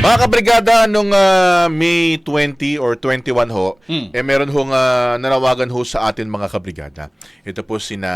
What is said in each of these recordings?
Mga kabrigada, nung ah, May 20 or 21 ho, Mm. eh meron hong ah, nanawagan ho sa atin mga kabrigada. Ito po sina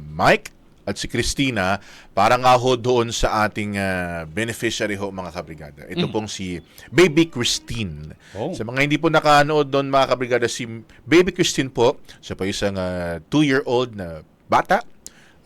Mike at si Christina para nga ho doon sa ating ah, beneficiary ho mga kabrigada. Ito pong si Baby Christine. Oh. Sa mga hindi po nakanood doon mga kabrigada, si Baby Christine po, siya po isang 2-year-old na bata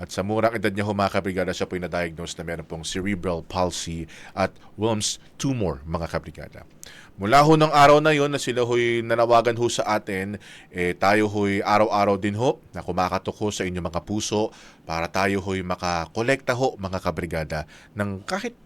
at sa murang edad niya ho mga kabrigada, siya po yung na-diagnose na meron pong cerebral palsy at Wilms tumor mga kabrigada. Mula ho ng araw na yon na sila ho'y nanawagan ho sa atin, eh, tayo ho'y araw-araw din ho na kumakatok ho sa inyong mga puso para tayo ho'y makakolekta ho mga kabrigada ng kahit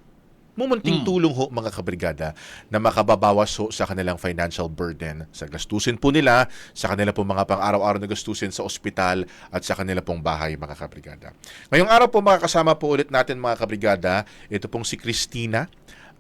mumunting tulong ho mga kabrigada na makababawas ho sa kanilang financial burden sa gastusin po nila, sa kanila pong mga pang-araw-araw na gastusin sa ospital at sa kanila pong bahay mga kabrigada. Ngayong araw po makakasama po ulit natin mga kabrigada, ito pong si Christina,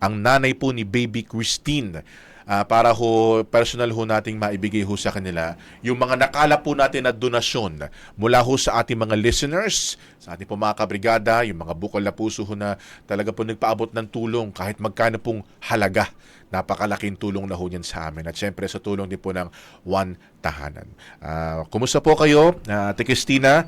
ang nanay po ni baby Christine. Ah, para ho personal ho nating maibigay ho sa kanila yung mga nakala po natin na donasyon mula ho sa ating mga listeners, sa ating po mga kabrigada, yung mga bukol na puso ho na talaga po nagpaabot ng tulong kahit magkano pong halaga. Napakalaking tulong na ho yan sa amin. At syempre sa tulong din po ng One Tahanan. Ah, kumusta po kayo, uh, Ate Christina?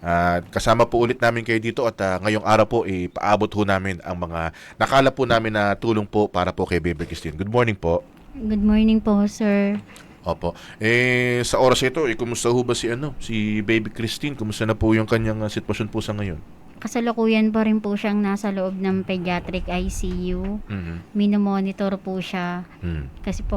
Ah, kasama po ulit namin kayo dito at ah, ngayong araw po ipaabot ho namin ang mga nakala po namin na tulong po para po kay Baby Christine. Good morning po. Good morning po, sir. Opo. Eh, sa oras ito, eh, kumusta ho ba si, ano, si Baby Christine? Kumusta na po yung kanyang ah, sitwasyon po sa ngayon? Kasalukuyan pa rin po siyang nasa loob ng pediatric ICU. Mhm. Minomonitor po siya. Mm. Kasi po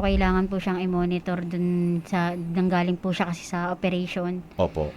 kailangan po siyang i-monitor dun sa, nanggaling po siya kasi sa operation. Opo.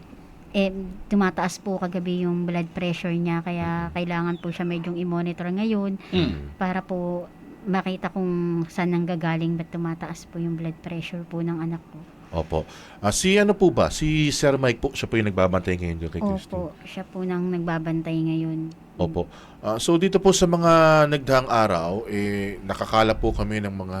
Eh, tumataas po kagabi yung blood pressure niya. Kaya kailangan po siya medyong i-monitor ngayon Mm. para po makita kung saan nanggagaling ba't tumataas po yung blood pressure po ng anak ko. Opo. Ah, si ano po ba? Si Sir Mike po, siya po yung nagbabantay ngayon doon kay Christine. Opo, siya po nang nagbabantay ngayon. Opo. Ah, so dito po sa mga nagdaang araw, eh, nakakala po kami ng mga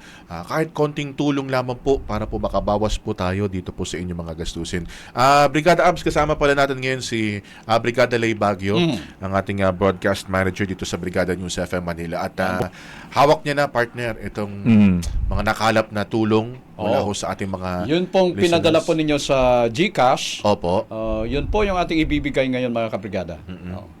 ah, kahit konting tulong lamang po para po makabawas po tayo dito po sa inyong mga gastusin. Ah, Brigada Abs, kasama pala natin ngayon si ah, Brigada Lay Bagyo, Mm. ang ating ah, broadcast manager dito sa Brigada News FM Manila. At ah, hawak niya na partner itong Mm. mga nakalap na tulong mula Oo. ho sa ating mga Yun pong listeners. pinadala po ninyo sa GCash. Opo. Uh, yun po yung ating ibibigay ngayon mga kabrigada. Oo.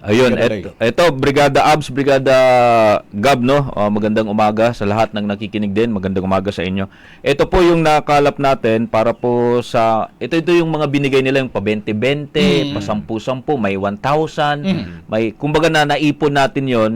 Ayun, Brigada eto, eto, Brigada Abs, Brigada Gab, no? Ah, magandang umaga sa lahat ng nakikinig din. Magandang umaga sa inyo. Ito po yung nakalap natin para po sa... Ito, ito yung mga binigay nila, yung pa 20-20, pa 10-10, may 1,000, may... Kumbaga na naipon natin yon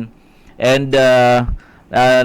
And ah,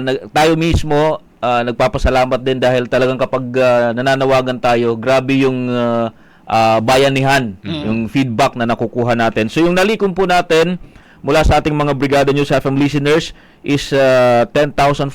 nag- tayo mismo, ah, nagpapasalamat din dahil talagang kapag ah, nananawagan tayo, grabe yung... ah, ah, bayanihan, yung feedback na nakukuha natin. So yung nalikom po natin mula sa ating mga Brigada News FM listeners is ah, 10,400.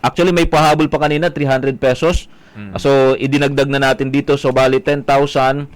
Actually may pahabol pa kanina 300 pesos. Ah, So idinagdag na natin dito so bali 10,700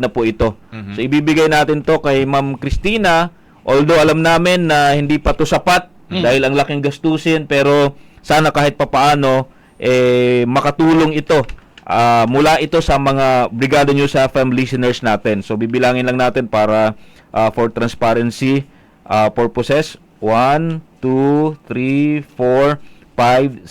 na po ito. So ibibigay natin to kay Ma'am Christina although alam namin na hindi pa to sapat dahil ang laking gastusin pero sana kahit papaano eh makatulong ito Ah, mula ito sa mga Brigada News FM listeners natin. So bibilangin lang natin para ah, for transparency ah, purposes. 1, 2, 3, 4, 5,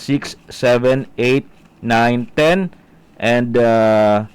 6, 7, 8, 9, 10, and ah,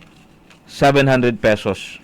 700 pesos.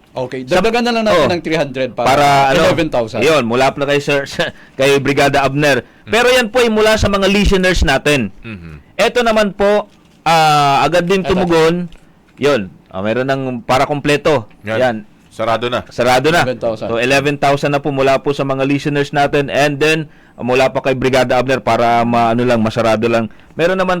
Okay, dagdagan na lang natin Oh. ng 300 para, Para, ano, 11,000. Yun, mula pa kay Sir, kay Brigada Abner. Pero yan po ay mula sa mga listeners natin. Mhm. Ito naman po, ah, agad din tumugon. Yun, ah, meron ng para kompleto. Yan. Yan. Sarado na. Sarado na. 11,000. So 11,000 na po mula po sa mga listeners natin and then uh, mula pa kay Brigada Abner para maano lang masarado lang. Meron naman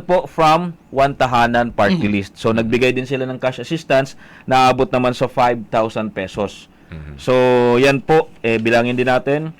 po from One Tahanan Party List. So nagbigay din sila ng cash assistance na abot naman sa 5,000 pesos. So yan po eh bilangin din natin.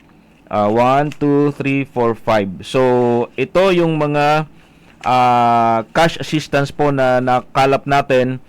Uh, 1 2 3 4 5. So ito yung mga ah, cash assistance po na nakalap natin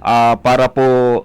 ah, para po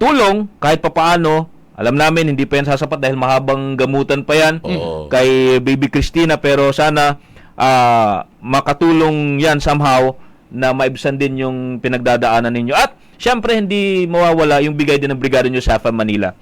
tulong kahit papaano. Alam namin hindi pa yan sasapat dahil mahabang gamutan pa yan Oo. kay Baby Christina pero sana ah, makatulong yan somehow na maibsan din yung pinagdadaanan ninyo. At syempre hindi mawawala yung bigay din ng Brigada News sa Manila.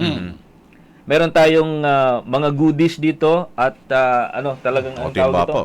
Meron tayong ah, mga goodies dito at ah, ano talagang ang tawag dito?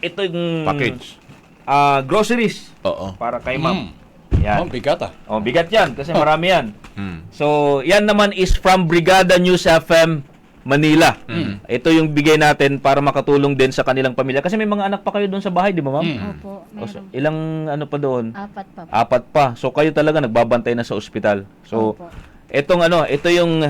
ito yung Package. ah, groceries Oo. para kay ma'am. Yan. Oh, bigat ah. Oh, bigat yan kasi marami yan. Mm. So, yan naman is from Brigada News FM Manila. Mm. Ito yung bigay natin para makatulong din sa kanilang pamilya. Kasi may mga anak pa kayo doon sa bahay, di ba ma'am? Mm. Opo, O, so, meron. ilang ano pa doon? Apat pa po. Apat pa. So, kayo talaga nagbabantay na sa ospital. So, Opo. etong ano, ito yung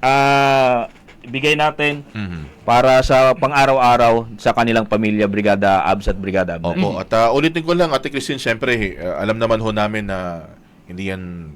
ah, bigay natin Mhm. para sa pang-araw-araw sa kanilang pamilya, Brigada Abs at Brigada Abs. Opo. At ah, ulitin ko lang, Ate Christine, siyempre, eh, alam naman ho namin na hindi yan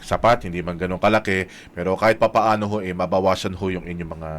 sapat, hindi man ganun kalaki, pero kahit papaano ho, eh, mabawasan ho yung inyong mga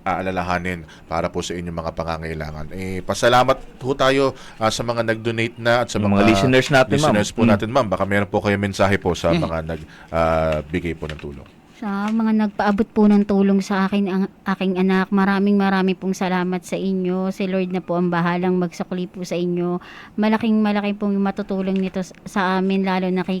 aalalahanin para po sa inyong mga pangangailangan. Eh, pasalamat ho tayo ah, sa mga nag-donate na at sa mga, mga listeners natin, ma'am. listeners po Mm. natin, ma'am. Baka meron po kayo mensahe po sa mga nag-bigay po ng tulong. Sa mga nagpaabot po ng tulong sa akin, ang aking anak, maraming maraming pong salamat sa inyo. Si Lord na po ang bahalang magsukli po sa inyo. Malaking malaking pong matutulong nito sa amin, lalo na kay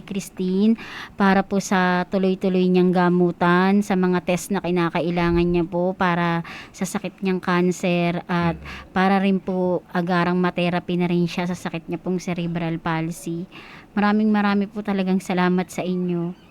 Christine, para po sa tuloy-tuloy niyang gamutan, sa mga test na kinakailangan niya po para sa sakit niyang cancer at para rin po agarang materapi na rin siya sa sakit niya pong cerebral palsy. Maraming marami po talagang salamat sa inyo.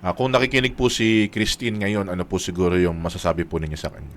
Ah, kung nakikinig po si Christine ngayon, ano po siguro yung masasabi po ninyo sa kanya?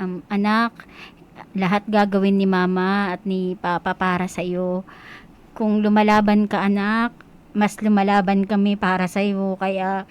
um, anak, lahat gagawin ni mama at ni papa para sa iyo. Kung lumalaban ka anak, mas lumalaban kami para sa iyo. Kaya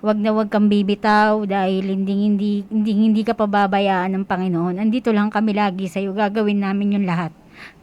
wag na wag kang bibitaw dahil hindi hindi hindi, hindi ka pababayaan ng Panginoon. Andito lang kami lagi sa iyo. Gagawin namin yung lahat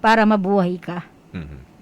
para mabuhay ka. Mhm.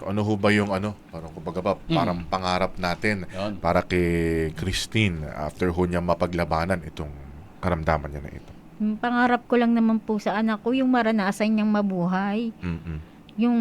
So ano ho ba yung ano, parang kumbaga ba, parang pangarap natin Yan. para kay Christine after ho niya mapaglabanan itong karamdaman niya na ito. Yung pangarap ko lang naman po sa anak ko yung maranasan niyang mabuhay. Mhm. Yung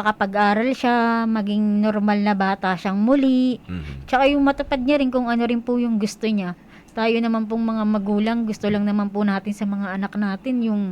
makapag-aral siya, maging normal na bata siyang muli. Mhm. Tsaka yung matupad niya rin kung ano rin po yung gusto niya. Tayo naman pong mga magulang, gusto lang naman po natin sa mga anak natin yung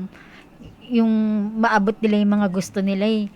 yung maabot nila yung mga gusto nila eh.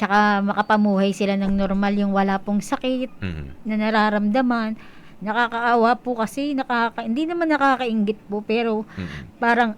Tsaka makapamuhay sila ng normal yung wala pong sakit Mhm. na nararamdaman. Nakakaawa po kasi nakaka hindi naman nakakaingit po pero Mhm. parang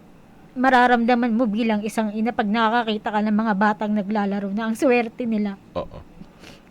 mararamdaman mo bilang isang ina pag nakakita ka ng mga batang naglalaro na ang swerte nila. Oo.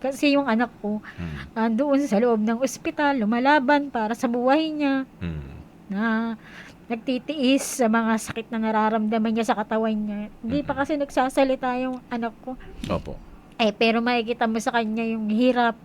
Kasi yung anak ko, Mhm. ah, doon sa loob ng ospital, lumalaban para sa buhay niya, Mhm. na nagtitiis sa mga sakit na nararamdaman niya sa katawan niya. Hindi pa kasi nagsasalita yung anak ko. Opo. Eh, pero makikita mo sa kanya yung hirap,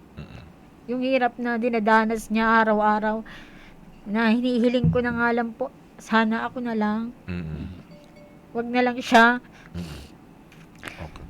yung hirap na dinadanas niya araw-araw, na hinihiling ko na nga lang po, sana ako na lang, Mhm. wag na lang siya. Okay.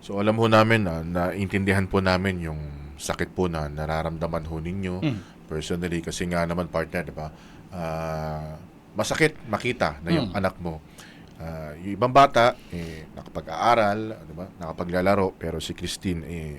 So alam ho namin na naintindihan po namin yung sakit po na nararamdaman ho ninyo Mm. personally kasi nga naman partner, di ba? Ah, masakit makita na yung Mm. anak mo. Ah, yung ibang bata eh nakapag-aaral, di ba? Nakapaglalaro pero si Christine eh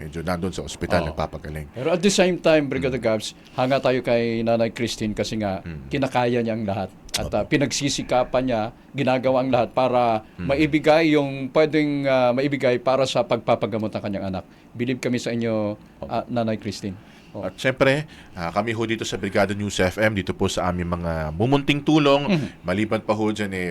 medyo nandun sa ospital Oo. nagpapagaling. Pero at the same time, Brigada Gabs, hanga tayo kay Nanay Christine kasi nga Mm. kinakaya niya ang lahat. At ah, pinagsisikapan niya, ginagawa ang lahat para Mm. maibigay yung pwedeng ah, maibigay para sa pagpapagamot ng kanyang anak. Believe kami sa inyo, ah, Nanay Christine. Oh. At syempre, ah, kami ho dito sa Brigada News FM, dito po sa aming mga mumunting tulong, Mhm. maliban pa ho dyan eh,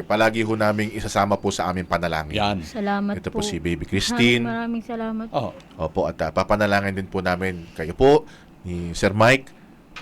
palagi ho namin isasama po sa aming panalangin. Yan. Salamat Ito po. po si Baby Christine. Maraming, maraming salamat. Oh. Opo, at uh, papanalangin din po namin kayo po, ni Sir Mike,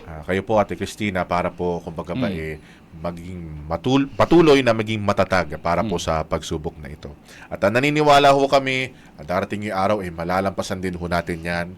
ah, kayo po Ate Christina para po kumbaga ba Mm. eh maging matul- patuloy na maging matatag para po Mm. sa pagsubok na ito. At naniniwala ho kami, ah, darating yung araw eh malalampasan din ho natin 'yan.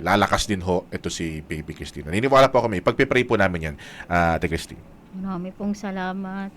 Lalakas din ho ito si Baby Christine. Naniniwala po kami, pagpipray po namin 'yan, ah, Ate Christine. Marami pong salamat.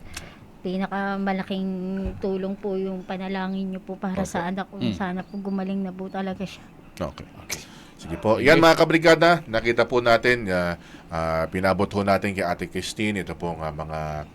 Pinakamalaking tulong po yung panalangin niyo po para Okay. sa anak ko. Mm. Sana po gumaling na po talaga siya. Okay. Sige po. Yan mga kabrigada, nakita po natin, uh, ah, pinabot ho natin kay Ate Christine, ito po nga mga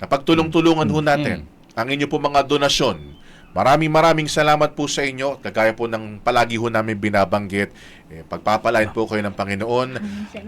napagtulong-tulungan ho natin. Ang inyo po mga donasyon. Maraming maraming salamat po sa inyo. Kagaya po ng palagi ho namin binabanggit, eh, pagpapalain po kayo ng Panginoon.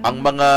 Ang mga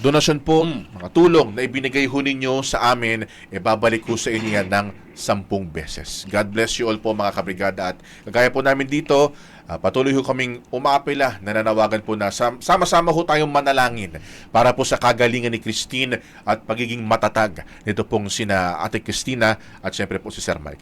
donasyon po, Mm. mga tulong na ibinigay ho ninyo sa amin, e babalik ko sa inyo yan ng sampung beses. God bless you all po mga kabrigada. At kagaya po namin dito, ah, patuloy ho kaming umaapila, nananawagan po na sam- sama-sama ho tayong manalangin para po sa kagalingan ni Christine at pagiging matatag nito pong sina Ate Christina at syempre po si Sir Mike.